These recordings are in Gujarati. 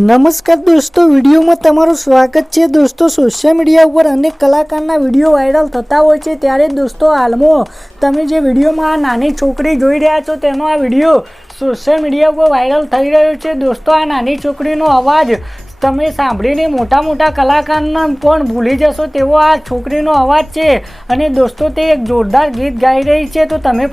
નમસ્કાર દોસ્તો, વિડીયોમાં તમારું સ્વાગત છે. દોસ્તો સોશિયલ મીડિયા ઉપર અનેક કલાકારના વીડિયો વાયરલ થતા હોય છે. ત્યારે દોસ્તો, હાલમાં તમે જે વિડીયોમાં આ નાની છોકરી જોઈ રહ્યા છો, તેનો આ વીડિયો સોશિયલ મીડિયા ઉપર વાયરલ થઈ રહ્યો છે. દોસ્તો, આ નાની છોકરીનો અવાજ તમે સાંભળીને મોટા મોટા કલાકારના પણ ભૂલી જશો તેવો આ છોકરીનો અવાજ છે. અને દોસ્તો, તે એક જોરદાર ગીત ગાઈ રહી છે. તો તમે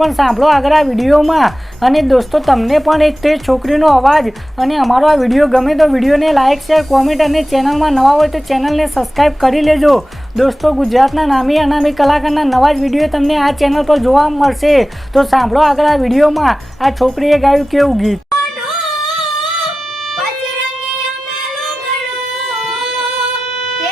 પણ સાંભળો આગળ આ વિડીયોમાં. અને દોસ્તો, તમને પણ એક તે છોકરીનો અવાજ. અને અમારો આ વીડિયો ગમે તો વિડીયોને લાઇક શેર, કોમેન્ટ અને ચેનલમાં નવા હોય તો ચેનલને સબસ્ક્રાઈબ કરી લેજો. દોસ્તો, ગુજરાતના નામી અનામી કલાકારના નવા જ વીડિયો તમને આ ચેનલ પર જોવા મળશે. તો સાંભળો આગળ આ વિડીયોમાં. આ છોકરીએ ગાયું કેવું ગીત?